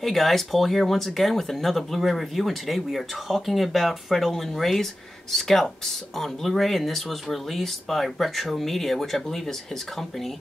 Hey guys, Paul here once again with another Blu-ray review and today we are talking about Fred Olen Ray's Scalps on Blu-ray and this was released by Retromedia, which I believe is his company.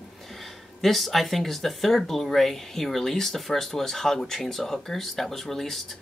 This, I think, is the third Blu-ray he released. The first was Hollywood Chainsaw Hookers. That was released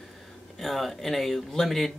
uh, in a limited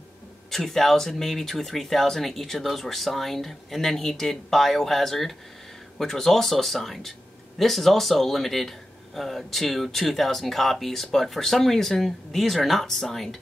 2000, maybe, two or 3000, and each of those were signed. And then he did Biohazard, which was also signed. This is also limited uh, to 2,000 copies, but for some reason, these are not signed.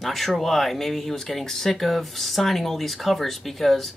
Not sure why. Maybe he was getting sick of signing all these covers because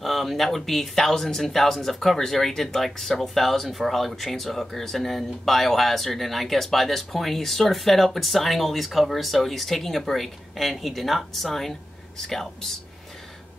um, that would be thousands and thousands of covers. He already did like several thousand for Hollywood Chainsaw Hookers and then Biohazard, and I guess by this point he's sort of fed up with signing all these covers, so he's taking a break, and he did not sign Scalps.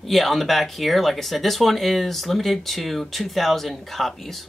Yeah, on the back here, like I said, this one is limited to 2,000 copies.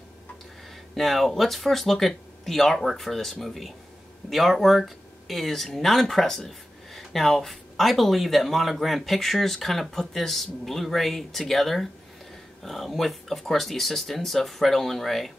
Now, let's first look at the artwork for this movie. The artwork is not impressive. Now, I believe that Monogram Pictures kind of put this Blu-ray together um, with, of course, the assistance of Fred Olen Ray.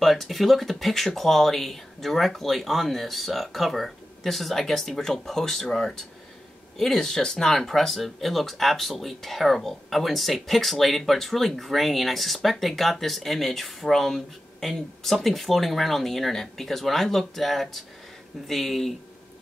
But if you look at the picture quality directly on this uh, cover, this is, I guess, the original poster art. It is just not impressive. It looks absolutely terrible. I wouldn't say pixelated, but it's really grainy, and I suspect they got this image from and something floating around on the internet. Because when I looked at the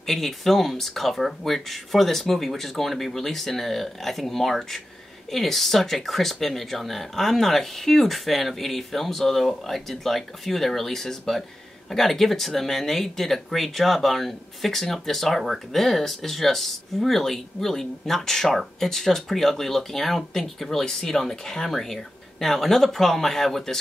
88 Films cover, which for this movie, which is going to be released in, a, uh, I think, March, it is such a crisp image on that. I'm not a huge fan of 88 Films, although I did like a few of their releases, but I gotta give it to them, man. They did a great job on fixing up this artwork. This is just really, really not sharp. It's just pretty ugly looking. I don't think you could really see it on the camera here. Now, another problem I have with this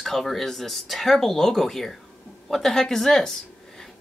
cover is this terrible logo here. What the heck is this?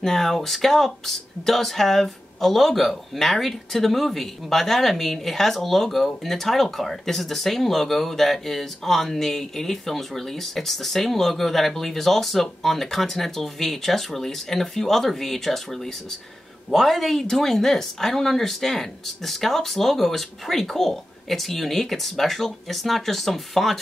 Now, Scalps does have a logo married to the movie. By that I mean it has a logo in the title card. This is the same logo that is on the 88 Films release. It's the same logo that I believe is also on the Continental VHS release and a few other VHS releases. Why are they doing this? I don't understand. The Scalps logo is pretty cool. It's unique, it's special. It's not just some font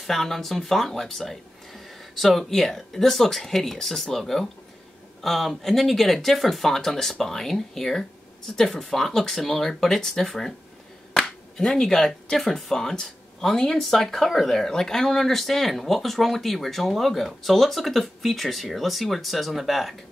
found on some font website. So yeah, this looks hideous, this logo. Um, and then you get a different font on the spine here. It's a different font, looks similar, but it's different. And then you got a different font on the inside cover there. Like, I don't understand. What was wrong with the original logo? So let's look at the features here. Let's see what it says on the back.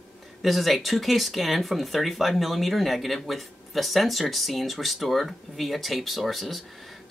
This is a 2K scan from the 35mm negative with the censored scenes restored via tape sources.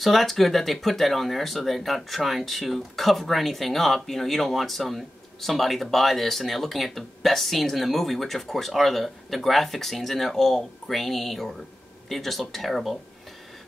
So that's good that they put that on there so they're not trying to cover anything up. You know, you don't want some somebody to buy this and they're looking at the best scenes in the movie, which of course are the, the graphic scenes, and they're all grainy or they just look terrible.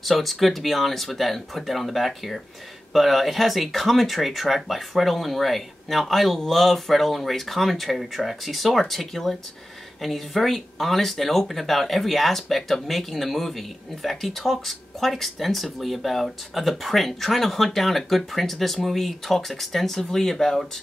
So it's good to be honest with that and put that on the back here. But uh, it has a commentary track by Fred Olen Ray. Now, I love Fred Olen Ray's commentary tracks. He's so articulate, and he's very honest and open about every aspect of making the movie. In fact, he talks quite extensively about uh, the print, trying to hunt down a good print of this movie. He talks extensively about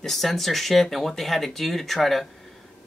the censorship and what they had to do to try to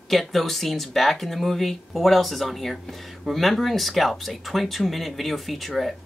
get those scenes back in the movie. But what else is on here? Remembering Scalps, a 22 minute video featurette.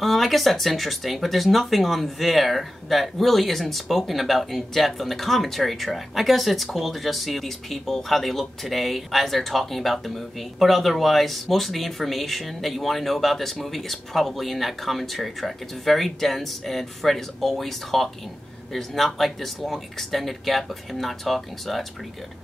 Uh, I guess that's interesting, but there's nothing on there that really isn't spoken about in depth on the commentary track. I guess it's cool to just see these people, how they look today as they're talking about the movie. But otherwise, most of the information that you want to know about this movie is probably in that commentary track. It's very dense and Fred is always talking. There's not like this long extended gap of him not talking, so that's pretty good.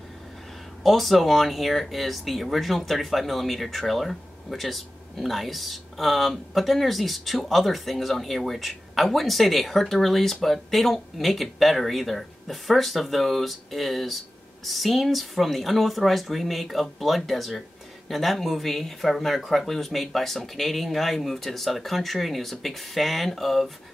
Also on here is the original 35mm trailer, which is nice. Um, but then there's these two other things on here which I wouldn't say they hurt the release, but they don't make it better either. The first of those is scenes from the unauthorized remake of Blood Desert. Now that movie, if I remember correctly, was made by some Canadian guy who moved to this other country and he was a big fan of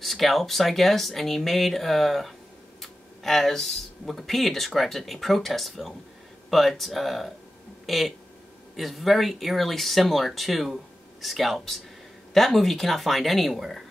scalps, I guess, and he made, uh, as Wikipedia describes it, a protest film. But uh, it is very eerily similar to Scalps. That movie you cannot find anywhere.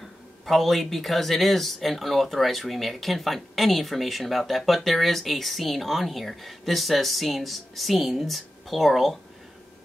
Probably because it is an unauthorized remake. I can't find any information about that, but there is a scene on here. This says scenes, scenes, plural,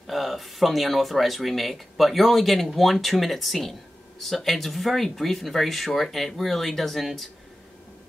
uh, from the unauthorized remake, but you're only getting one two-minute scene. So it's very brief and very short, and it really doesn't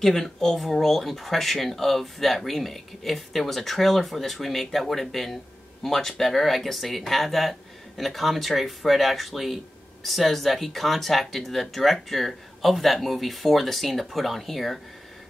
give an overall impression of that remake. If there was a trailer for this remake, that would have been much better. I guess they didn't have that. In the commentary, Fred actually says that he contacted the director of that movie for the scene to put on here.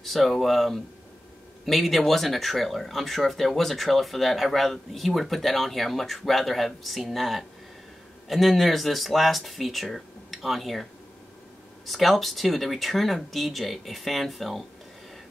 So um, maybe there wasn't a trailer. I'm sure if there was a trailer for that, I rather he would have put that on here. I'd much rather have seen that. And then there's this last feature on here. Scalps 2, The Return of DJ, a fan film.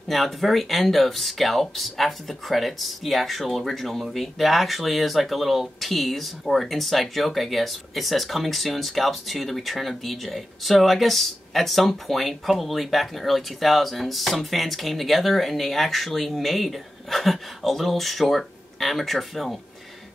Now, at the very end of Scalps, after the credits, the actual original movie, there actually is like a little tease, or an inside joke, I guess. It says, Coming soon, Scalps 2, The Return of DJ. So I guess at some point, probably back in the early 2000s, some fans came together and they actually made a little short amateur film.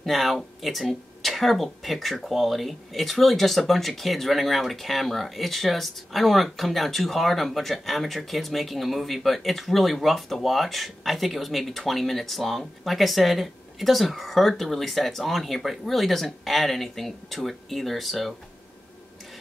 Now, it's in terrible picture quality. It's really just a bunch of kids running around with a camera. It's just, I don't want to come down too hard on a bunch of amateur kids making a movie, but it's really rough to watch. I think it was maybe 20 minutes long. Like I said, it doesn't hurt the release that it's on here, but it really doesn't add anything to it either, so.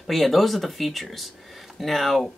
But yeah, those are the features. Now,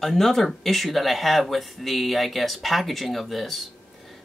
another issue that I have with the, I guess, packaging of this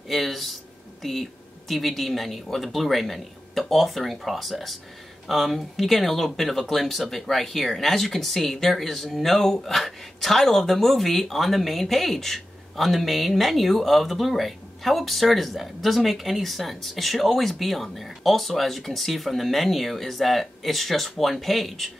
is the DVD menu or the Blu-ray menu, the authoring process. Um, you're getting a little bit of a glimpse of it right here. And as you can see, there is no title of the movie on the main page, on the main menu of the Blu-ray. How absurd is that? It doesn't make any sense. It should always be on there. Also, as you can see from the menu, is that it's just one page.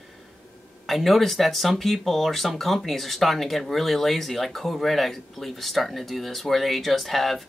I noticed that some people or some companies are starting to get really lazy. Like Code Red, I believe, is starting to do this, where they just have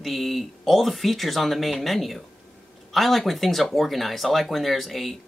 the all the features on the main menu. I like when things are organized. I like when there's a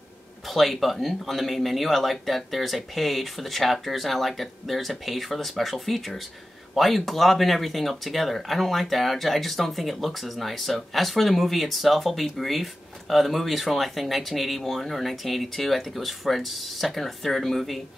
play button on the main menu. I like that there's a page for the chapters, and I like that there's a page for the special features. Why are you globbing everything up together? I don't like that. I just don't think it looks as nice. So, as for the movie itself, I'll be brief. Uh, the movie is from, I think, 1981 or 1982. I think it was Fred's second or third movie.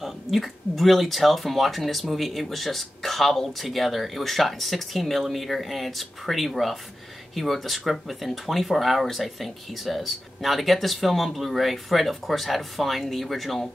Um, you could really tell from watching this movie, it was just cobbled together. It was shot in 16 millimeter, and it's pretty rough. He wrote the script within 24 hours, I think he says. Now, to get this film on Blu-ray, Fred, of course, had to find the original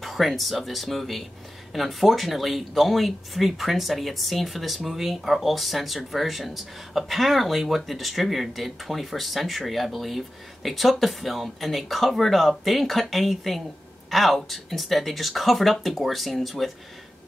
prints of this movie. And unfortunately, the only three prints that he had seen for this movie are all censored versions. Apparently, what the distributor did, 21st Century, I believe, they took the film and they covered up, they didn't cut anything out. Instead, they just covered up the gore scenes with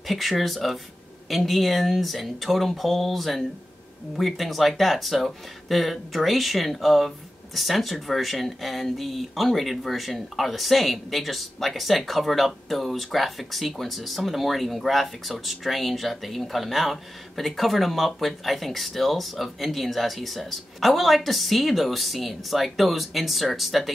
pictures of Indians and totem poles and weird things like that. So the duration of the censored version and the unrated version are the same. They just, like I said, covered up those graphic sequences. Some of them weren't even graphic, so it's strange that they even cut them out. But they covered them up with, I think, stills of Indians, as he says. I would like to see those scenes, like those inserts that they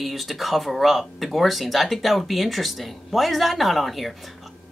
used to cover up the gore scenes. I think that would be interesting. Why is that not on here?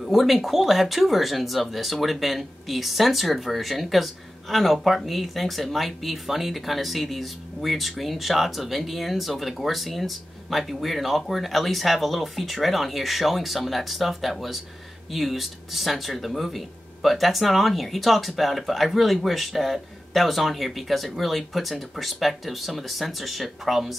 It would have been cool to have two versions of this. It would have been the censored version, because I don't know, part me thinks it might be funny to kind of see these weird screenshots of Indians over the gore scenes. Might be weird and awkward. At least have a little featurette on here showing some of that stuff that was used to censor the movie. But that's not on here. He talks about it, but I really wish that that was on here because it really puts into perspective some of the censorship problems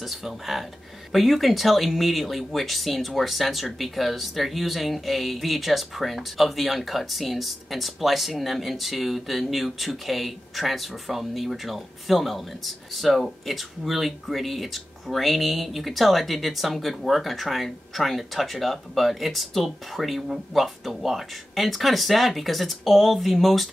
this film had. But you can tell immediately which scenes were censored because they're using a VHS print of the uncut scenes and splicing them into the new 2K transfer from the original film elements. So it's really gritty, it's grainy. You can tell that they did some good work on trying trying to touch it up, but it's still pretty rough to watch. And it's kind of sad because it's all the most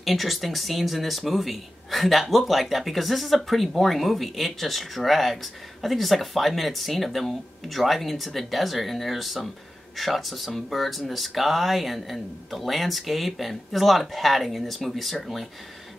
interesting scenes in this movie. that look like that because this is a pretty boring movie. It just drags. I think it's like a five minute scene of them driving into the desert and there's some shots of some birds in the sky and, and the landscape and there's a lot of padding in this movie certainly.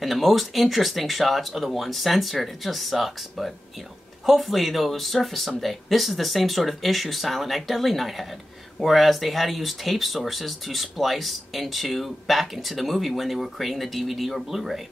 And the most interesting shots are the ones censored. It just sucks, but you know. Hopefully those surface someday. This is the same sort of issue Silent Night Deadly Night had whereas they had to use tape sources to splice into back into the movie when they were creating the DVD or Blu-ray.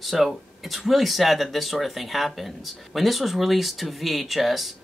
So it's really sad that this sort of thing happens. When this was released to VHS,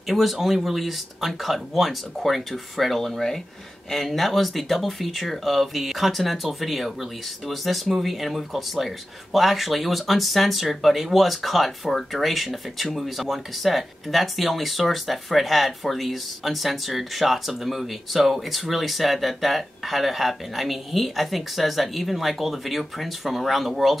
it was only released uncut once, according to Fred Olen Ray, and that was the double feature of the Continental Video release. It was this movie and a movie called Slayers. Well, actually, it was uncensored, but it was cut for duration to fit two movies on one cassette, and that's the only source that Fred had for these uncensored shots of the movie. So it's really sad that that had to happen. I mean, he, I think, says that even like all the video prints from around the world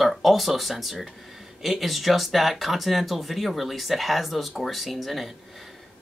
are also censored. It is just that Continental Video release that has those gore scenes in it.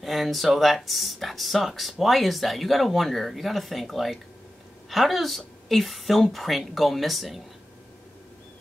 And so that's that sucks. Why is that? You got to wonder. You got to think like how does a film print go missing?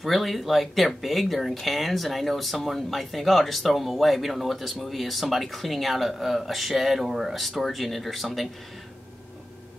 Really, like they're big, they're in cans, and I know someone might think, "Oh, just throw them away." We don't know what this movie is. Somebody cleaning out a, a, shed or a storage unit or something.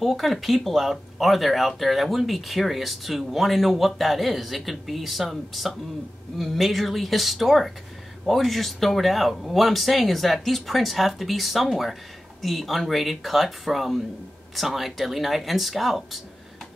But what kind of people out are there out there that wouldn't be curious to want to know what that is? It could be some something majorly historic. Why would you just throw it out? What I'm saying is that these prints have to be somewhere. The unrated cut from Silent Night, Deadly Night, and Scalps.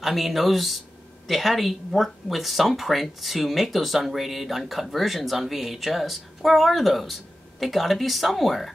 I mean, those they had to work with some print to make those unrated, uncut versions on VHS. Where are those? They gotta be somewhere.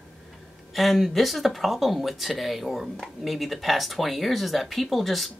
And this is the problem with today, or maybe the past 20 years, is that people just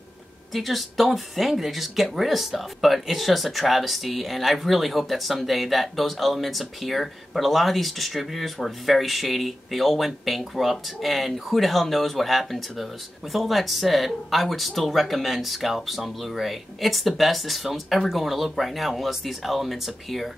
they just don't think they just get rid of stuff. But it's just a travesty and i really hope that someday that those elements appear. But a lot of these distributors were very shady. They all went bankrupt and who the hell knows what happened to those. With all that said i would still recommend scalps on blu-ray. It's the best this film's ever going to look right now unless these elements appear.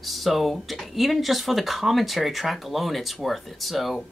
So even just for the commentary track alone it's worth it. So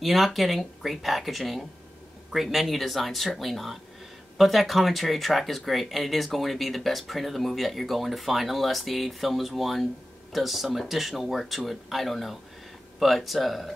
you're not getting great packaging great menu design certainly not but that commentary track is great, and it is going to be the best print of the movie that you're going to find, unless the 88 Films one does some additional work to it. I don't know. But uh,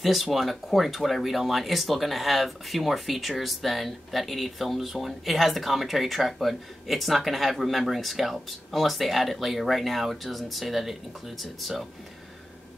this one, according to what I read online, is still going to have a few more features than that 88 Films one. It has the commentary track, but it's not going to have Remembering Scalps, unless they add it later. Right now, it doesn't say that it includes it, so...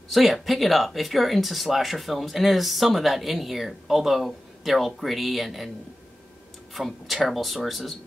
So yeah, pick it up. If you're into slasher films, and there's some of that in here, although they're all gritty and, and from terrible sources,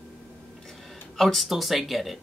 I would still say get it.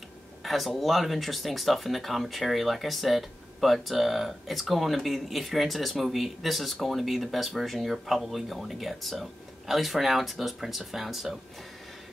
it. Has a lot of interesting stuff in the commentary, like I said, but uh, it's going to be, if you're into this movie, this is going to be the best version you're probably going to get, so, at least for now, until those prints are found, so.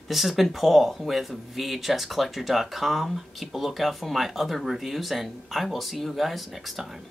This has been Paul with VHSCollector.com. Keep a lookout for my other reviews, and I will see you guys next time.